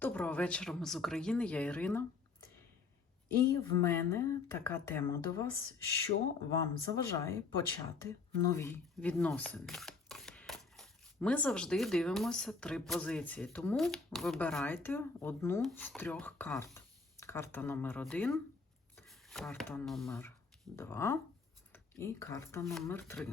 Доброго вечора, ми з України, я Ірина. І в мене така тема до вас, що вам заважає почати нові відносини. Ми завжди дивимося три позиції, тому вибирайте одну з трьох карт. Карта номер один, карта номер два і карта номер три.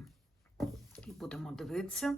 І будемо дивитися,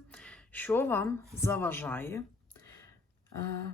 що вам заважає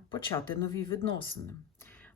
почати нові відносини.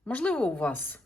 Можливо, у вас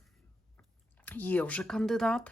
є вже кандидат,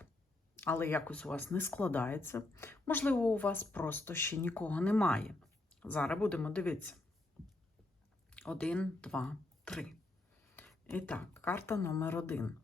але якось у вас не складається. Можливо, у вас просто ще нікого немає. Зараз будемо дивитися. Один, два, три. І так, карта номер один.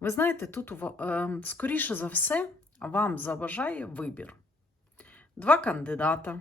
Ви знаєте, тут, е, скоріше за все, вам заважає вибір. Два кандидата,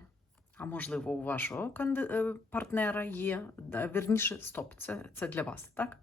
а можливо, у вашого е, партнера є. да, Вірніше, стоп, це, це для вас, так?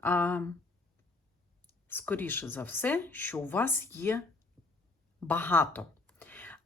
А, скоріше за все, що у вас є багато.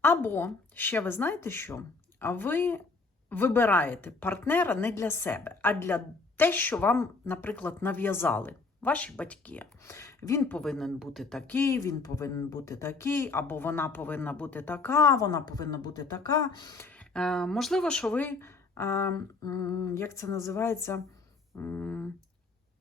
Або, ще ви знаєте що? Ви вибираєте партнера не для себе, а для те, що вам, наприклад, нав'язали ваші батьки. Він повинен бути такий, він повинен бути такий, або вона повинна бути така, вона повинна бути така. Е, можливо, що ви, е, як це називається,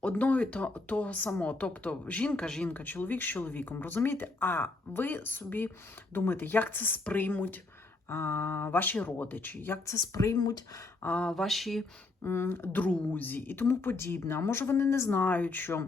одного і то- того самого. Тобто жінка, жінка, чоловік з чоловіком, розумієте? А ви собі думаєте, як це сприймуть а, ваші родичі, як це сприймуть а, ваші м, друзі і тому подібне. А може вони не знають, що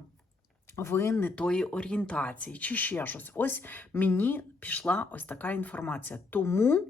ви не тої орієнтації, чи ще щось. Ось мені пішла ось така інформація. Тому,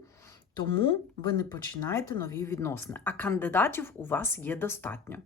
тому ви не починаєте нові відносини. А кандидатів у вас є достатньо.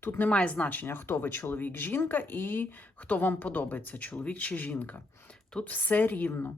Тут немає значення, хто ви чоловік, жінка, і хто вам подобається, чоловік чи жінка. Тут все рівно.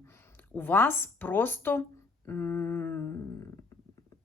У вас просто,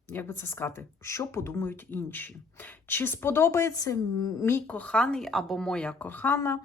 як би це сказати, що подумають інші. Чи сподобається мій коханий або моя кохана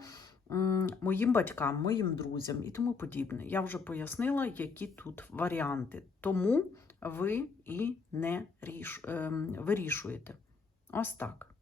моїм батькам, моїм друзям і тому подібне. Я вже пояснила, які тут варіанти. Тому ви і не ріш, ем, вирішуєте. Ось так.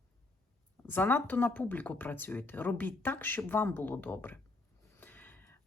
Занадто на публіку працюєте. Робіть так, щоб вам було добре.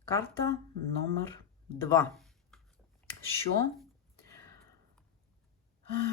Карта номер два. Що?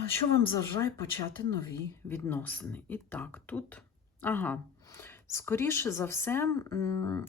Що вам заважає почати нові відносини? І так, тут. Ага. Скоріше за все,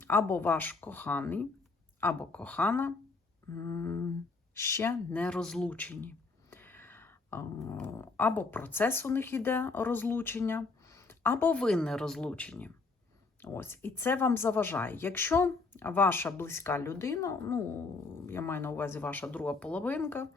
або ваш коханий, або кохана ще не розлучені. Або процес у них іде розлучення, або ви не розлучені. Ось, і це вам заважає. Якщо ваша близька людина, ну, я маю на увазі ваша друга половинка,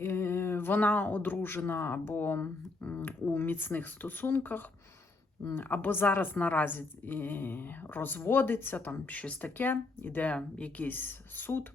е, вона одружена або у міцних стосунках, або зараз наразі е, розводиться, там щось таке, іде якийсь суд.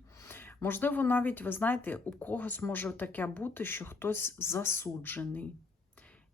Можливо, навіть, ви знаєте, у когось може таке бути, що хтось засуджений.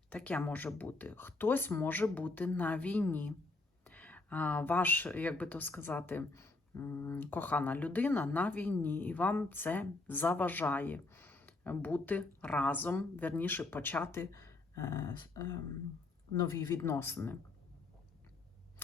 Таке може бути. Хтось може бути на війні. Ваш, як би то сказати, кохана людина на війні, і вам це заважає бути разом, верніше почати е, ем, нові відносини.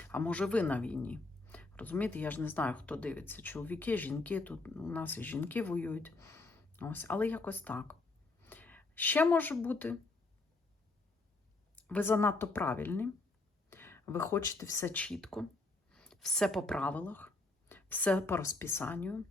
А може, ви на війні? Розумієте, я ж не знаю, хто дивиться. Чоловіки, жінки, тут у нас і жінки воюють. Ось, але якось так. Ще може бути, ви занадто правильні, ви хочете все чітко, все по правилах, все по розписанню.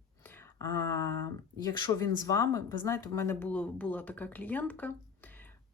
А, якщо він з вами, ви знаєте, в мене було, була така клієнтка.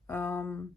Ем,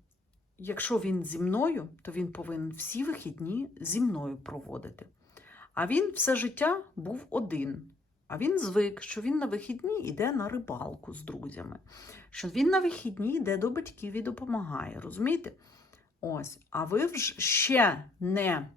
якщо він зі мною, то він повинен всі вихідні зі мною проводити. А він все життя був один. А він звик, що він на вихідні йде на рибалку з друзями, що він на вихідні йде до батьків і допомагає. Розумієте? Ось, а ви вже ще не,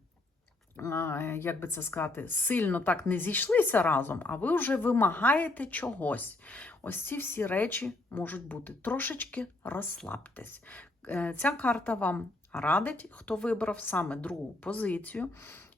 як би це сказати, сильно так не зійшлися разом, а ви вже вимагаєте чогось. Ось ці всі речі можуть бути. Трошечки розслабтесь. Е, Ця карта вам радить, хто вибрав саме другу позицію,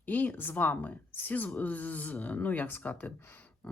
і з вами, ну як сказати, е,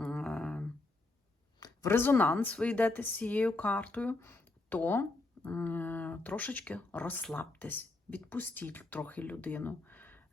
в резонанс ви йдете з цією картою, то трошечки розслабтесь. відпустіть трохи людину.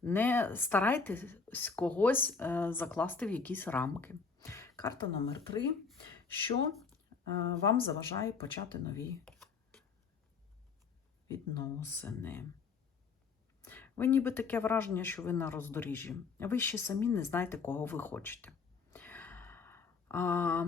Не старайтесь когось е, закласти в якісь рамки. Карта номер три. Що вам заважає почати нові відносини? Ви ніби таке враження, що ви на роздоріжжі. Ви ще самі не знаєте, кого ви хочете. А,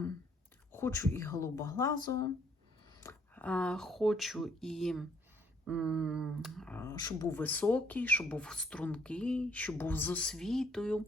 хочу і голубоглазу, а, хочу і щоб був високий, щоб був стрункий, щоб був з освітою,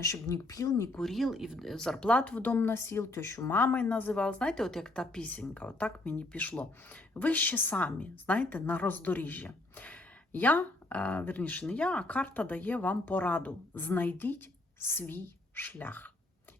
щоб ні піл, ні куріл, і в- зарплату в дом носив, тещу мамою називав. Знаєте, от як та пісенька, отак мені пішло. Ви ще самі, знаєте, на роздоріжжя. Я, е, вірніше, не я, а карта дає вам пораду. Знайдіть свій шлях.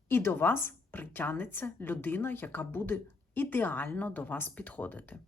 І до вас притягнеться людина, яка буде ідеально до вас підходити.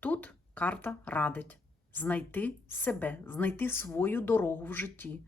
Тут карта радить знайти себе, знайти свою дорогу в житті.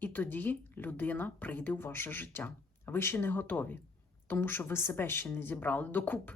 І тоді людина прийде у ваше життя. Ви ще не готові, тому що ви себе ще не зібрали докупи.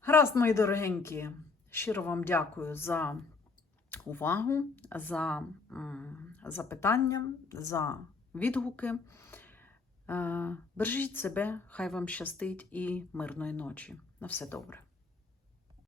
Гаразд, мої дорогенькі, щиро вам дякую за увагу, за запитання, за відгуки. Е, Бережіть себе, хай вам щастить і мирної ночі. На все добре.